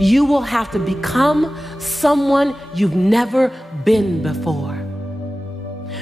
You will have to become someone you've never been before.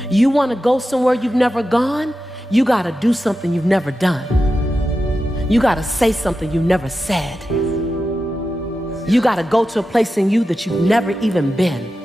You want to go somewhere you've never gone? You got to do something you've never done. You got to say something you've never said. You got to go to a place in you that you've never even been.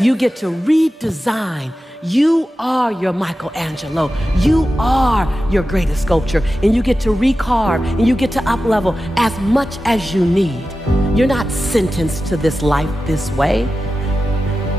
You get to redesign you are your Michelangelo. You are your greatest sculpture. And you get to recarve and you get to uplevel as much as you need. You're not sentenced to this life this way.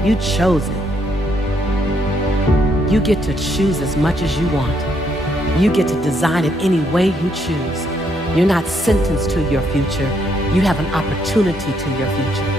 You chose it. You get to choose as much as you want. You get to design it any way you choose. You're not sentenced to your future. You have an opportunity to your future.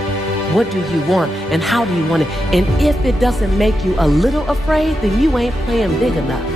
What do you want and how do you want it? And if it doesn't make you a little afraid, then you ain't playing big enough.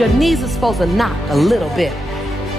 Your knees are supposed to knock a little bit.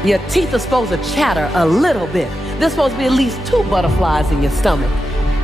Your teeth are supposed to chatter a little bit. There's supposed to be at least two butterflies in your stomach.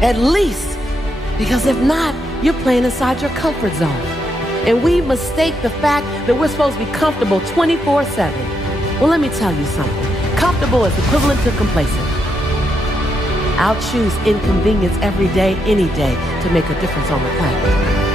At least. Because if not, you're playing inside your comfort zone. And we mistake the fact that we're supposed to be comfortable 24 7. Well, let me tell you something. Comfortable is equivalent to complacent. I'll choose inconvenience every day, any day, to make a difference on the planet.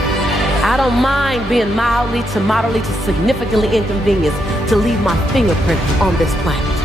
I don't mind being mildly to moderately to significantly inconvenienced to leave my fingerprint on this planet.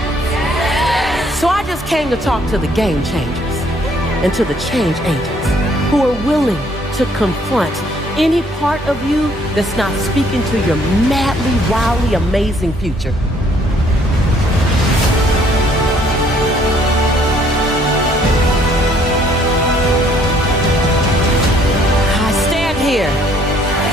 So I just came to talk to the game changers and to the change agents who are willing to confront any part of you that's not speaking to your madly, wildly amazing future.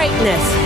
Greatness.